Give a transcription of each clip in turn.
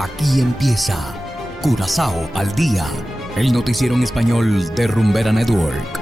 Aquí empieza Curazao al día, el noticiero en español de Rumbera Network.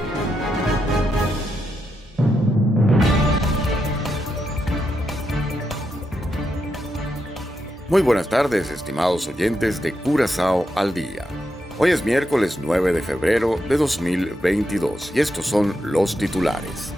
Muy buenas tardes, estimados oyentes de Curazao al día. Hoy es miércoles 9 de febrero de 2022 y estos son los titulares.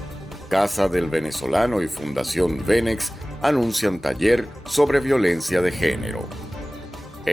Casa del Venezolano y Fundación Venex anuncian taller sobre violencia de género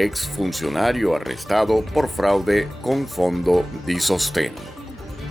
ex funcionario arrestado por fraude con fondo Disostén.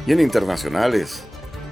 Y en internacionales,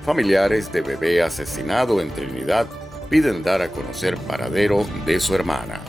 familiares de bebé asesinado en Trinidad piden dar a conocer paradero de su hermana.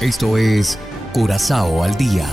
Esto es Curazao al día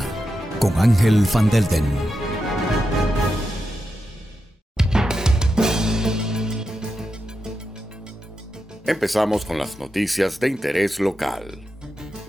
con Ángel Van Delden. Empezamos con las noticias de interés local.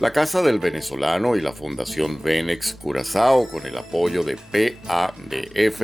La Casa del Venezolano y la Fundación Venex Curazao, con el apoyo de PADF,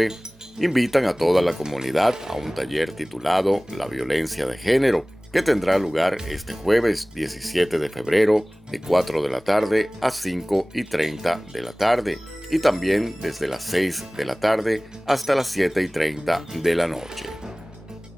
invitan a toda la comunidad a un taller titulado La violencia de género, que tendrá lugar este jueves 17 de febrero de 4 de la tarde a 5 y 30 de la tarde y también desde las 6 de la tarde hasta las 7 y 30 de la noche.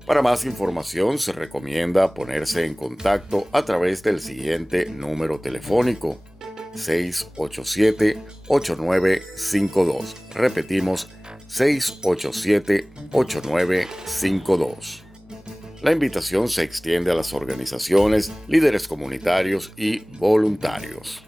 Para más información se recomienda ponerse en contacto a través del siguiente número telefónico 687-8952. Repetimos 687-8952. La invitación se extiende a las organizaciones, líderes comunitarios y voluntarios.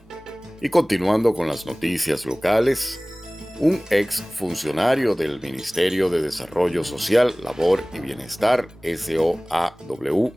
Y continuando con las noticias locales, un ex funcionario del Ministerio de Desarrollo Social, Labor y Bienestar, SOAW,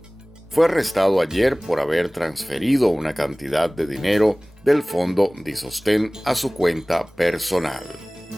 fue arrestado ayer por haber transferido una cantidad de dinero del fondo Disostén a su cuenta personal.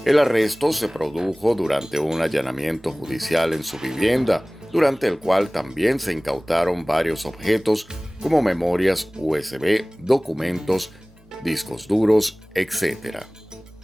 El arresto se produjo durante un allanamiento judicial en su vivienda, durante el cual también se incautaron varios objetos como memorias USB, documentos, discos duros, etc.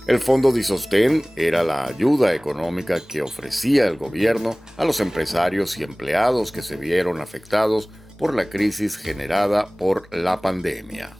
El Fondo Disostén era la ayuda económica que ofrecía el gobierno a los empresarios y empleados que se vieron afectados por la crisis generada por la pandemia.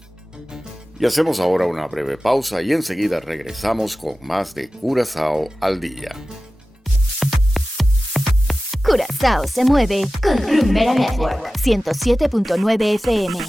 Y hacemos ahora una breve pausa y enseguida regresamos con más de Curazao al día. Curazao se mueve con Rumbera Network 107.9 FM.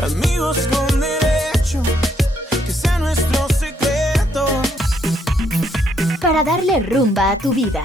Amigos con derecho para darle rumba a tu vida.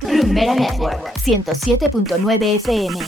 Rumbera Network 107.9 FM.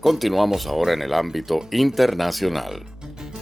Continuamos ahora en el ámbito internacional.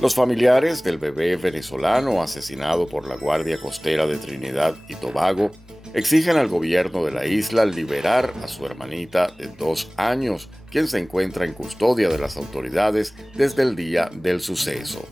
Los familiares del bebé venezolano asesinado por la Guardia Costera de Trinidad y Tobago exigen al gobierno de la isla liberar a su hermanita de dos años, quien se encuentra en custodia de las autoridades desde el día del suceso.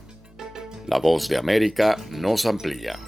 La voz de América nos amplía.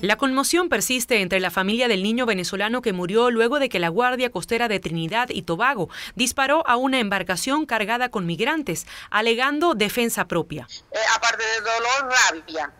La conmoción persiste entre la familia del niño venezolano que murió luego de que la Guardia Costera de Trinidad y Tobago disparó a una embarcación cargada con migrantes, alegando defensa propia. Eh, aparte de dolor, rabia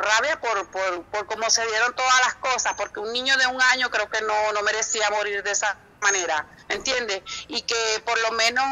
rabia por, por, por cómo se dieron todas las cosas, porque un niño de un año creo que no, no merecía morir de esa manera, ¿entiendes? Y que por lo menos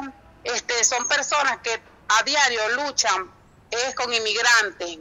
este, son personas que a diario luchan es con inmigrantes,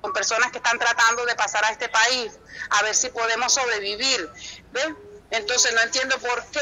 con personas que están tratando de pasar a este país, a ver si podemos sobrevivir. ¿ves? Entonces no entiendo por qué,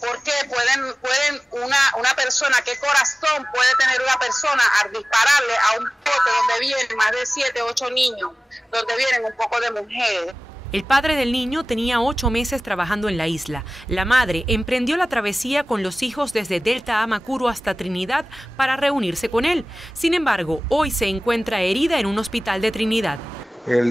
por qué pueden, pueden una, una persona, qué corazón puede tener una persona al dispararle a un bote donde vienen más de siete, ocho niños, donde vienen un poco de mujeres. El padre del niño tenía ocho meses trabajando en la isla. La madre emprendió la travesía con los hijos desde Delta Amacuro hasta Trinidad para reunirse con él. Sin embargo, hoy se encuentra herida en un hospital de Trinidad. El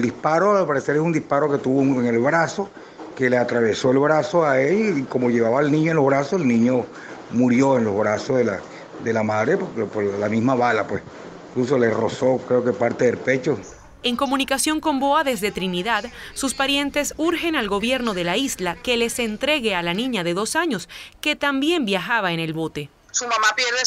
disparo, al parecer, es un disparo que tuvo en el brazo que le atravesó el brazo a él y como llevaba al niño en los brazos, el niño murió en los brazos de la, de la madre porque por la misma bala, pues. Incluso le rozó, creo que parte del pecho. En comunicación con Boa desde Trinidad, sus parientes urgen al gobierno de la isla que les entregue a la niña de dos años, que también viajaba en el bote. Su mamá pierde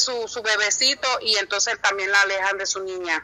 su, su bebecito y entonces también la alejan de su niña.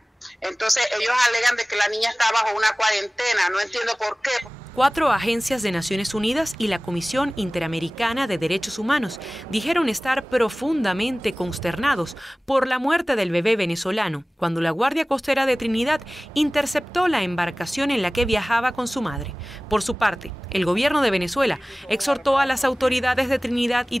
Entonces ellos alegan de que la niña está bajo una cuarentena, no entiendo por qué Cuatro agencias de Naciones Unidas y la Comisión Interamericana de Derechos Humanos dijeron estar profundamente consternados por la muerte del bebé venezolano cuando la Guardia Costera de Trinidad interceptó la embarcación en la que viajaba con su madre. Por su parte, el gobierno de Venezuela exhortó a las autoridades de Trinidad y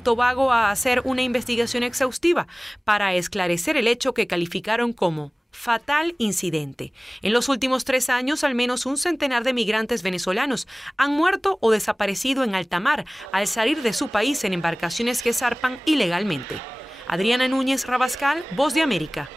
Tobago a hacer una investigación exhaustiva para esclarecer el hecho que calificaron como fatal incidente. En los últimos tres años, al menos un centenar de migrantes venezolanos han muerto o desaparecido en alta mar al salir de su país en embarcaciones que zarpan ilegalmente. Adriana Núñez Rabascal, Voz de América,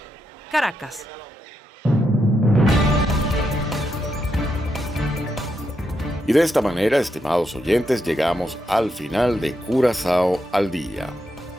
Caracas. Y de esta manera, estimados oyentes, llegamos al final de Curazao al día.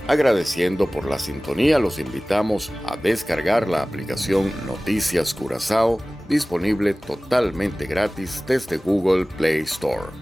Agradeciendo por la sintonía, los invitamos a descargar la aplicación Noticias Curazao, disponible totalmente gratis desde Google Play Store.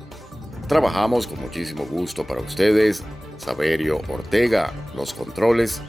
Trabajamos con muchísimo gusto para ustedes, Saberio Ortega, los controles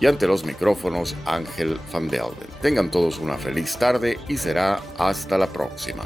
y ante los micrófonos Ángel Van Delden. Tengan todos una feliz tarde y será hasta la próxima.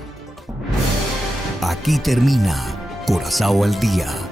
Aquí termina Curazao al día